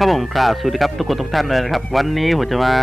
ครับผมครับสวัสดีครับทุกคนทุกท่านเลยนะครับ วันนี้ผมจะมา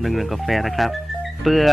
หนึ่งหนึ่งกาแฟนะครับ เพื่อ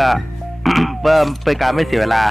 เพิ่มเป็นการไม่เสียเวลา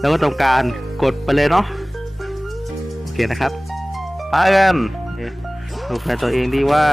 แล้วก็ต้องการกดไปเลยเนาะโอเคนะครับไปกันดูแฟนตัวเองดีว่า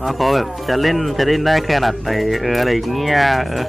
ว่าเขาแบบจะเล่นจะเล่นได้ขนาดไหนเอออะไรอย่างเงี้ยเออ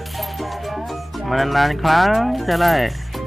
มานานๆครั้งจะได้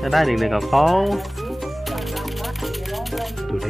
จะได้หนึ่งหนึ่งกับเขาดูแล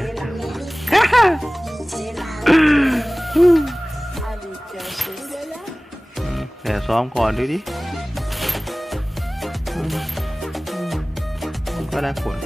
แต่ซ้อมก่อนดูดิก็ได้ผล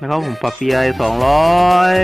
นะครับผมปรับ PI สองร้อย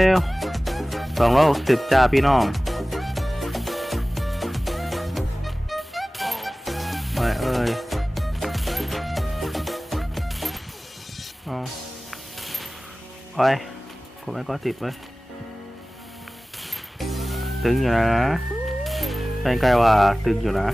สองร้อยหกสิบจ้าพี่น้องไปเอ้ยเอาไปผมไม่ก็ติดไว้ ตึงอยู่นะแฟนใกล้ว่าตึงอยู่นะ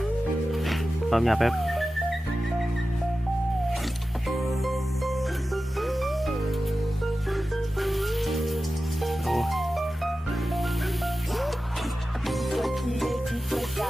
พร้อมยาแป๊บ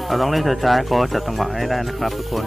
เราต้องเล่นช้าๆก็จัดจังหวะให้ได้นะครับทุกคน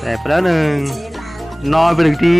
แต่ไปแล้วหนึ่ง นอนไปหนึ่งที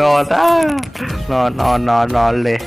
นอนอะนอนนอนนอนนอนเลย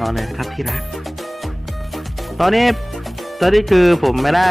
นอนเลยนะครับที่รัก ตอนนี้ ตอนนี้คือผมไม่ได้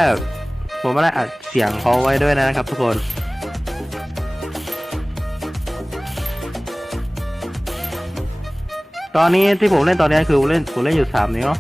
ผมไม่ได้อัดเสียงเขาไว้ด้วยนะครับทุกคนตอนนี้ที่ผมเล่นตอนนี้คือผมเล่นผมเล่นอยู่สามนิ้วเนาะ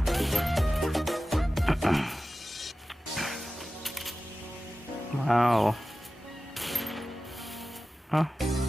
เอ้า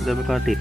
เดินไปก็ติด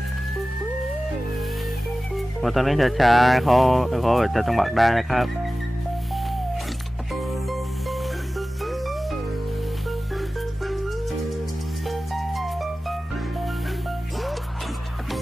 มาตอนนี้ช้าๆเขาเขาจะจังหวะได้นะครับ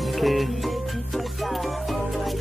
โอเค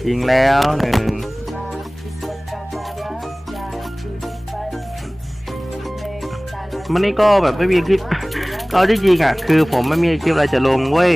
ยิงแล้วหนึ่งมันนี่ก็แบบไม่มีคลิป เอาจริงๆอะ คือผมไม่มีคลิปอะไรจะลงเว้ย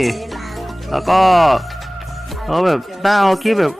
แล้วก็แล้วแบบถ้าเอาคลิปแบบ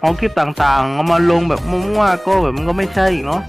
เอาคลิปต่างๆเอามาลงแบบมั่วๆก็แบบมันก็ไม่ใช่อีกเนาะ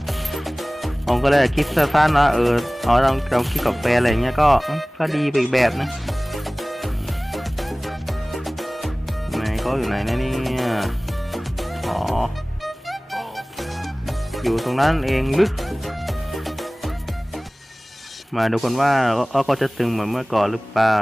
ผมก็เลยคลิปสั้นๆนะเออเอาลองลองคลิปกับแฟนอะไรเงี้ยก็ก็ดีไปอีกแบบนะไหนก็อยู่ไหนนะเนี่ยอ๋ออยู่ตรงนั้นเองลึก มาดูกันว่าเขาก็จะตึงเหมือนเมื่อก่อนหรือเปล่า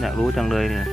อยากรู้จังเลยเนี่ย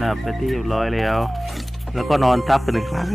นับไปที่เรียบร้อยแล้ว แล้วก็นอนทับไปหนึ่งครั้ง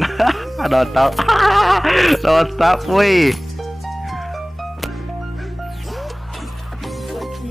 นอนทับนอนทับเว้ย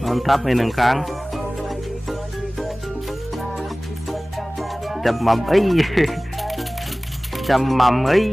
นอนทับไปหนึ่งครั้งจะมัมเอ้ย จำมัมเฮ้ย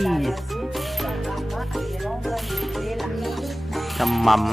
จำมัม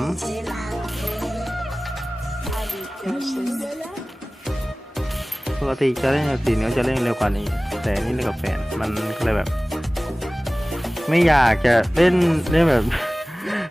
ปกติจะเล่นกับสีนิ้วจะเล่นเร็วกว่านี้ แต่นี่เล่นกับแฟนมันก็เลยแบบ ไม่อยากจะเล่นเล่นแบบ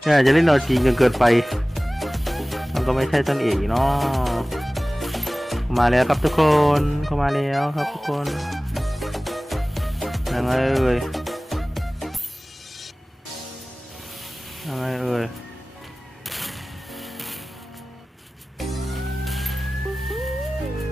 อยากจะเล่นเอจริงจนเกินไป มันก็ไม่ใช่ต้นเอกเนาะมาแล้วครับทุกคนเข้ามาแล้วครับทุกคน ยังไงเอ่ยยังไงเอ่ย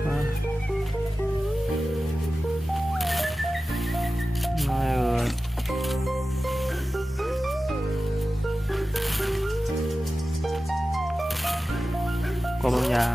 อ่ะยังไงเอ่ยกบยา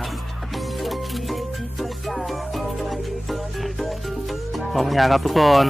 ขอบคุณยาครับทุกคน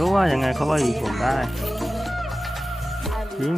รู้ว่ายังไงเขาก็ยิงผมได้ยิง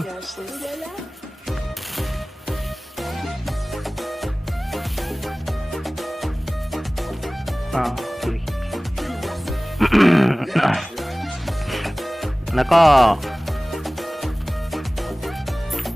อ้าวโอแล้วก็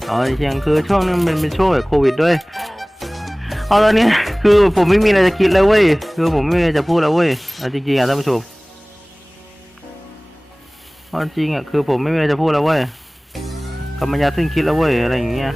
อ๋อจริงคือช่วงนี้มันเป็นช่วงแบบโควิดด้วย เอาตอนนี้คือคือผมไม่มีอะไรจะคิดแล้วเว้ย คือผมไม่มีอะไรจะพูดแล้วเว้ย เอาจริงๆอะท่านผู้ชม เอาจริงอะคือผมไม่มีอะไรจะพูดแล้วเว้ยกำมัญญาสิ้นคิดแล้วเว้ยอะไรอย่างเงี้ย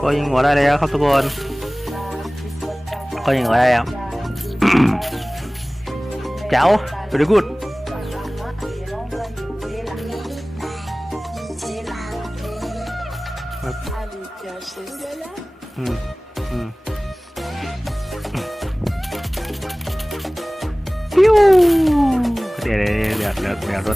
ก็ยิงหัวได้แล้วครับทุกคนก็ยิงหัวได้แล้วเจ้า very good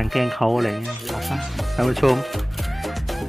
าต้องการแกล้งเขาอะไรเงี้ยเอาปะท่านผู้ชม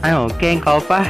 ไอ้หมอแกล้งเขาปะ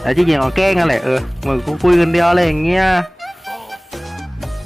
แต่จริงๆเอาแกล้งนั่นแหละเออเหมือนกูคุยกันเดียวอะไรอย่างเงี้ย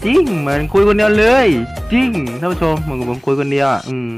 จริงเหมือนคุยคนเดียวเลย จริงท่านผู้ชมเหมือนผมคุยคนเดียวอะอืม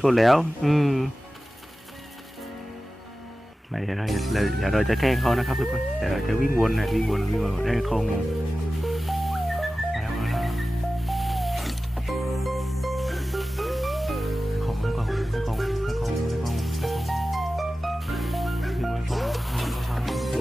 ถูกแล้ว อืมไม่เดี๋ยวเราเดี๋ยวเดี๋ยวเราจะแกล้งเขานะครับทุกคนเดี๋ยวเราจะวิ่งวนนะวิ่งวนวิ่งวนให้เขางง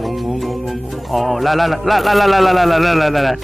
เขางงงงงงงงอ๋อละละละละละละละละละละละละละ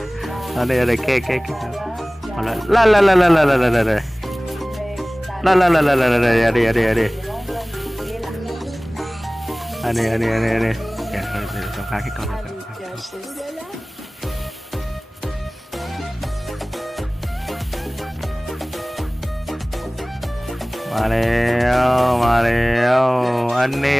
อะไรอะไรแก้แก้แก้เอาล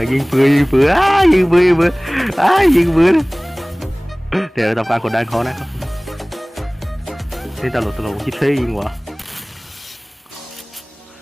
อยิงปืนยิงปืนอ้ายิงปืนยิงปืนอ้ายิงปืนเดี๋ยวทำการกดดันเขานะครับนี่ตลกตลกคิดเท่ยิงวะ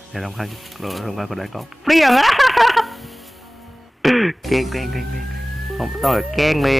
เดี๋ยวทำการเราทำการกดดันเขาเปรี้ยงอะแกล้งแกล้งแกล้งผมต้องแกล้งเลย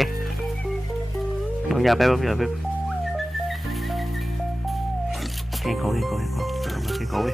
ผมอยากไปผมอยากไปแกล้งเขาดิแกล้งเขาแกล้งเขาไป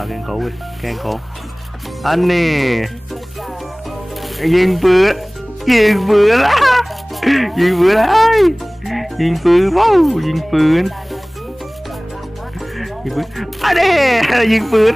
ขาแกล้งเขาเว้ยแกล้งเขาอันนี้ยิงปืนยิงปืนละยิงปืนไอ้ยิงปืนว้าวยิงปืนยิงปืนอันนี้ยิงปืน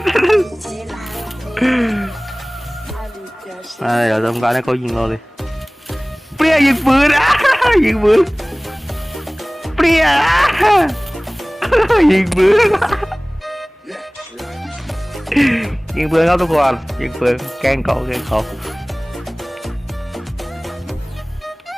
อ่าเดี๋ยวทำการให้เขายิงเราเลย เปรี้ยยิงปืนอะยิงปืนเปรี้ยยิงปืน ยิงปืนครับทุกคนยิงปืนแกล้งเขาแกล้งเขา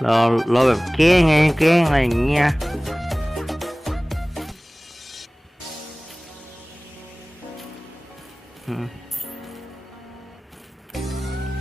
เราเราแบบแกล้งไงแกล้งอะไรอย่างเงี้ย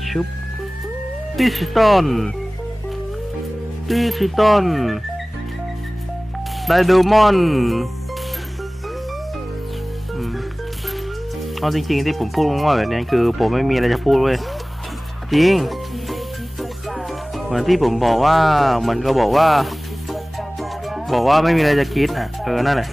ชุบดิจิตอลดิจิตอลไดโดมอน เอาจริงๆที่ผมพูดว่าแบบนี้คือ ผมไม่มีอะไรจะพูดเว้ยจริง เหมือนที่ผมบอกว่ามือนก็บอกว่า บอกว่าไม่มีอะไรจะคิดอะเออนั่นแหละ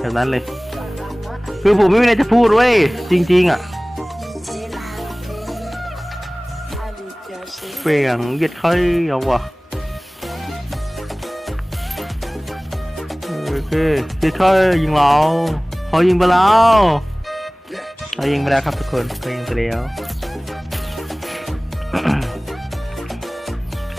แบบนั้นเลย คือผมไม่มีอะไรจะพูดเว้ยจริง ๆ อะเปลี่ยงยึดค่อยเอาวะโอเคยึดค่อยยิงเรา เขายิงไปแล้วเขายิงไปแล้วครับทุกคนเขายิงไปแล้ว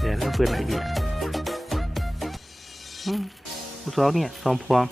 เดี๋ยวเรื่องปืนไหนดีอะอืมลูกซองเนี่ยซองพวง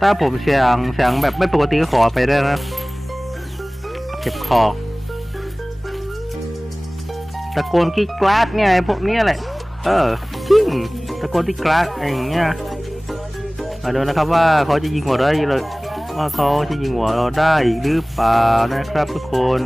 ถ้าผมเสียงเสียงแบบไม่ปกติก็ขอไปได้นะ เจ็บคอ ตะโกนกี้กราดเนี่ยไอ้พวกเนี้ยแหละ เออจริงตะโกนที่กราดอย่างเงี้ยมาดูนะครับว่าเขาจะยิงหัวเราได้เลยว่าเขาจะยิงหัวเราได้อีกหรือเปล่านะครับทุกคน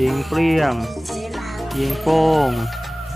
ยิงเปรี้ยงยิงโป้ง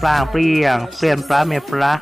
ปลางเปรี้ยงเปลี่ยนปลาเมปลา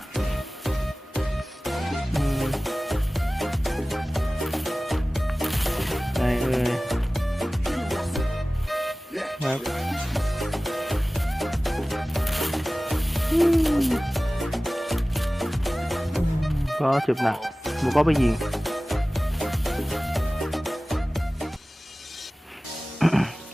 ก็เจ็บหนักผมก็ไปยิง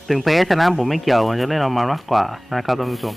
ถึงแพ้ชนะผมไม่เกี่ยวผมจะเล่นเอามันมากกว่านะครับท่านผู้ชม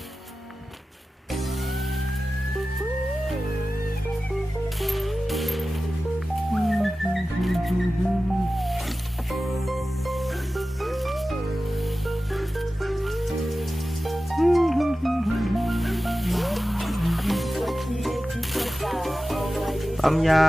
ยา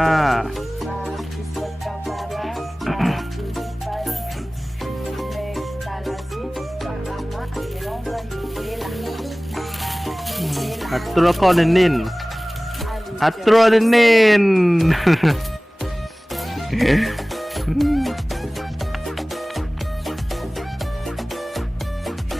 อัตราก็เน้นๆอัตราเน้นๆ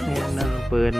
นี่นั่นปืน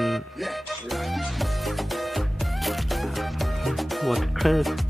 วอดเครื่อง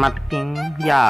มัดกิ้งยา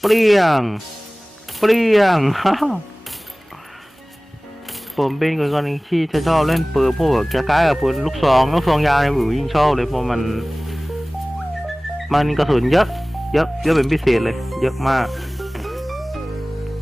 เปรี้ยง เปรี้ยงฮ่าผมเป็นคนคนหนึงที่ชอบเล่นปืนพวกแบบคล้ายกับปืนลูกซองลูกซองยาวเนี่ยผมยิ่งชอบเลยเพราะมัน มันกระสุนเยอะเยอะเยอะเป็นพิเศษเลย เยอะมาก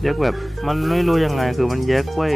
เยอะแบบมันไม่รู้ยังไงคือมันเยอะเว้ย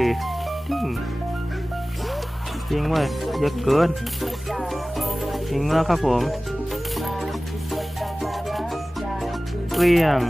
จริงจริงเว้ยเยอะเกิน จริงแล้วครับผม เกลี้ยง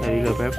ไอ้เหลือแป๊บ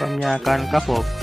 ปั๊มยากันครับผม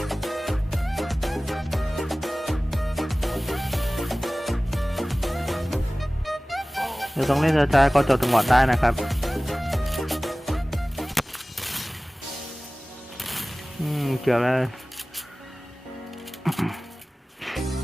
เดี๋ยวต้องเล่นช้าๆก็จดจังหวะได้นะครับอืมเกือบแล้ว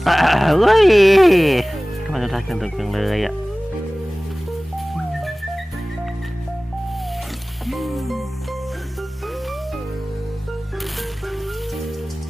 เฮ้ยทำไมจะทักกันตึงจังเลยอะ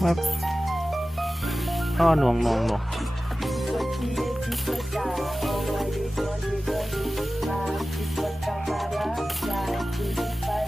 ครับก็หน่วงหน่วงหน่วง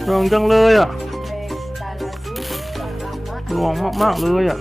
หน่วงจังเลยอะหน่วงมากๆเลยอะ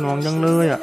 หน่วงจังเลยอะ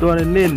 ตัวเน้น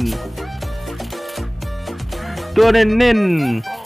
ๆตัวเน้นๆ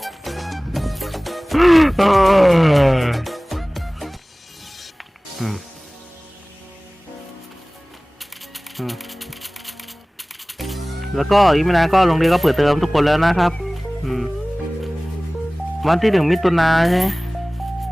แล้วก็อีกไม่นานก็โรงเรียนก็เปิดเทอมทุกคนแล้วนะครับ อืม วันที่หนึ่งมิถุนาใช่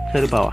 ใช่หรือเปล่า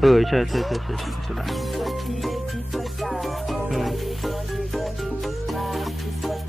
เออใช่ใช่ใช่ใช่ใช่มิถุนาอืม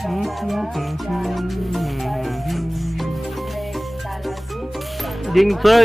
อืมอืมอืมอืมยิงเซ่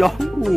ยาฮู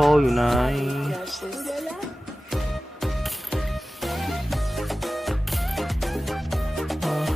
เขาอยู่ไหน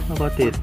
แล้วก็ติด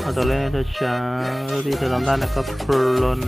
เอาตัวเล่นช้าแล้วที่จะทำได้นะครับพลน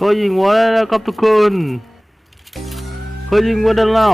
ก็ยิงหัวได้แล้วครับทุกคน เพื่ยิงวัวเดนเล่า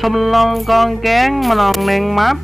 สมลองกองแกงมาลองแนงมัด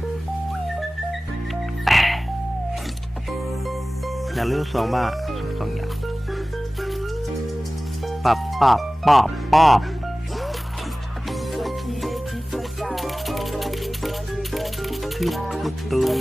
อย่าเลือกสองบ้าสองอย่างปับปับปับปับตึ๊ดตึ๊ด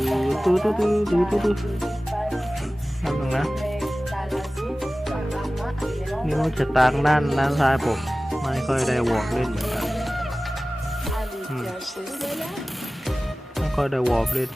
ตึ๊ดตึ๊ดตึ๊ดตึ๊ดตึ๊ดทำตรงนะนี่มันจะตางด้านด้านซ้ายผมไม่ค่อยได้วอกเล่นเหมือน ค่อยได้วอร์ปเล่น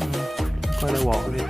อืมไม่ค่อยได้วอร์ปเล่น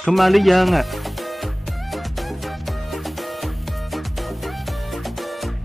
เขามาหรือยังอะ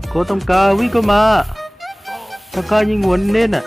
โคตงกาวิ่งเข้ามาตะกายิงหัวเน้นอะ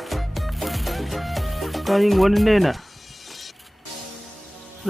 กายิงหัวเน้นอะ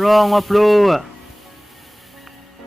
ลองมาโปรอะ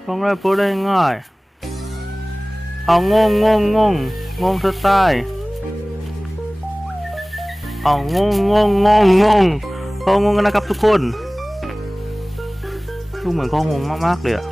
ลองได้โปรได้ง่าย เอางงงงงง งงสไตล์เอางงงงงงงงเขางงกันนะครับทุกคนดูเหมือนเขางงมากๆเลยอะ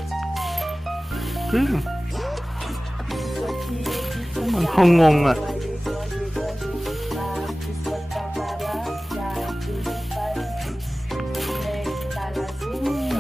จริงเหมันเขางงอะ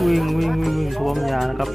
วิ่งวิ่งวิ่งวิ่งพร้อมยานะครับ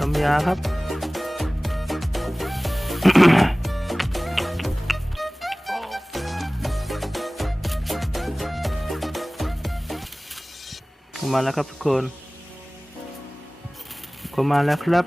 ลำยาครับขมาแล้วครับทุกคนก็มาแล้วครับ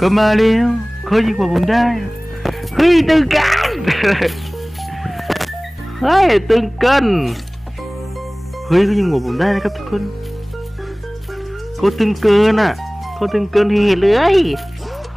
ก็มาแล้วเขายิงกว่าผมได้ เฮ้ยตึงกัน เฮ้ยตึงกัน เฮ้ยเขายิงหัวผมได้นะครับทุกคนเขาตึงเกินอะเขาตึงเกินเหตุเลย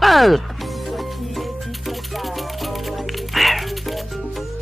เออ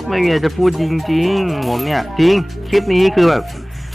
ไม่มีอะไรจะพูดจริงๆผมเนี่ยจริงคลิปนี้คือแบบ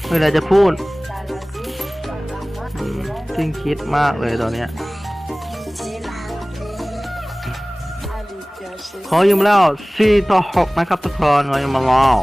ไม่มีอะไรจะพูดจริงคิดมากเลยตอนเนี้ยขอยืมแล้วสี่ต่อหกนะครับทุกคนขอยืมมาแล้ว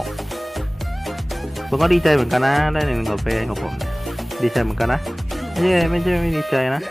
ผมก็ดีใจเหมือนกันนะ ได้หนึ่งกาแฟของผมเนี่ยดีใจเหมือนกันนะไม่ใช่ไม่ใช่ไม่ดีใจนะ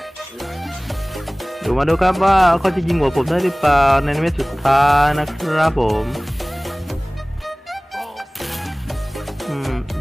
เดี๋ยวมาดูครับว่าเขาจะยิงหัวผมได้หรือเปล่าในเมตสุดท้ายนะครับผม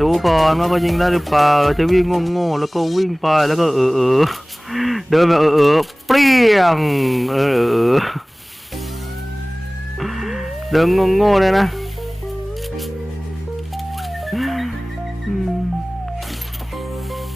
ดูก่อนว่าเขายิงได้หรือเปล่าเราจะวิ่งโง่ๆแล้วก็วิ่งไปแล้วก็เออเออเดินไปเออเออเปรี้ยงเออเออเดินโง่ๆเลยนะ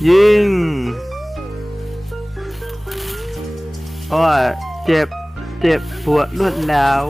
ยิงโอ้ยเจ็บ เจ็บปวดรวดแล้ว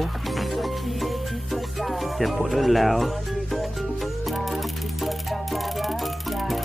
เจ็บปวดรวดแล้ว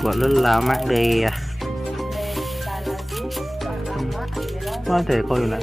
ปวดรุนแรงมากเลยอะว่าแต่คออยู่ไหน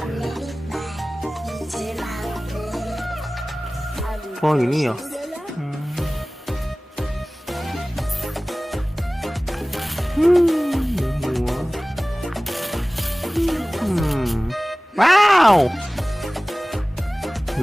คออยู่นี่เหรอ ว้าว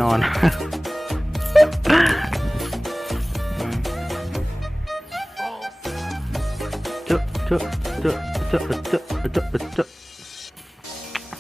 นอน เจอะเจอะเจอะเจอะเจอะเจอะเจอะ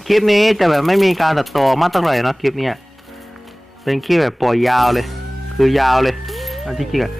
คลิปนี้จะแบบไม่มีการตัดต่อมากเท่าไหร่นะคลิปเนี้ยเป็นคลิปแบบปล่อยยาวเลย คือยาวเลยอันที่จริงอะ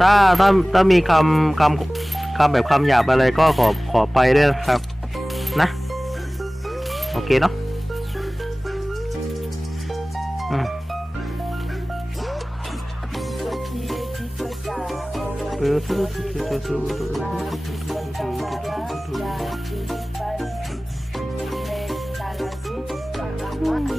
ถ้าถ้าถ้ามีคำคำ คำแบบคำหยาบอะไรก็ขอขอไปด้วยครับ นะ โอเคเนาะอืม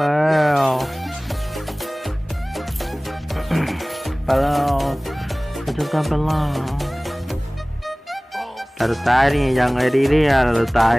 แล้วไปแล้วเราจะกลับไปแล้วแต่สุดท้ายนี่ยังไงดีเนี่ยแต่สุดท้าย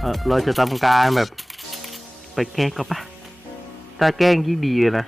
เออเราจะทำการแบบ ไปแกล้งเขาปะถ้าแกล้งยิ่งดีเลยนะ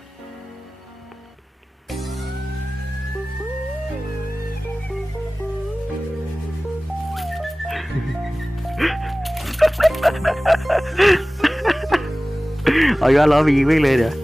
เอาย้อนล้อไปยิงวิ่เลยเดี๋ยว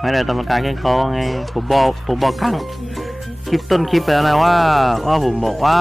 ไม่ได้ตำรวจการแกล้งเขาไง ผมบอกผมบอกกั้งคลิปต้นคลิปไปแล้วนะว่า ว่าผมบอกว่า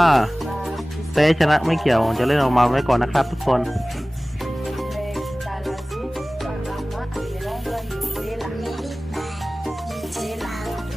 เต้ชนะไม่เกี่ยวจะเล่นออกมาไว้ก่อนนะครับ ทุกคน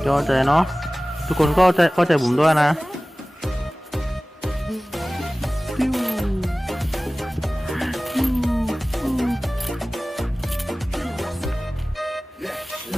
เข้าใจเนาะทุกคนก็เข้าใจผมด้วยนะ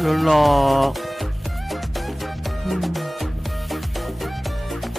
หลอก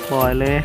ปล่อยเลย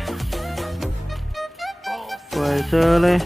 ปล่อยเจอเลย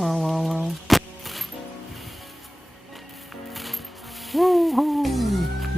ว้าวว้าวว้าววู้ฮู้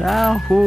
ยาฮู้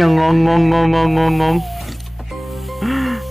ยังงงงงงงงงงงง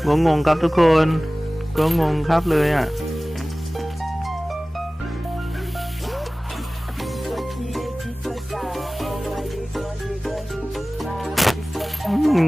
งงงครับทุกคน ก็งงครับเลยอะ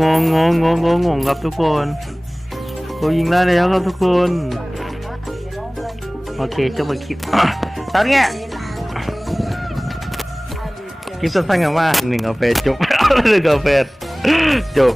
งงงงงงงงงครับทุกคนเขายิงได้แล้วครับทุกคน โอเคจบไปคลิปตอนเนี้ยคลิปสั้นๆกันว่าหนึ่งกาแฟจบหนึ่งกาแฟจบ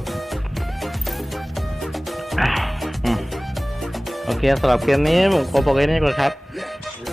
เคสำหรับเกมนี้ผมขอบอกแค่นี้ก่อนครับ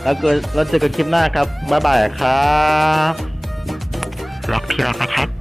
แล้วเกิดเราเจอกันคลิปหน้าครับ บ๊ายบายครับ ล็อกที่รักนะครับ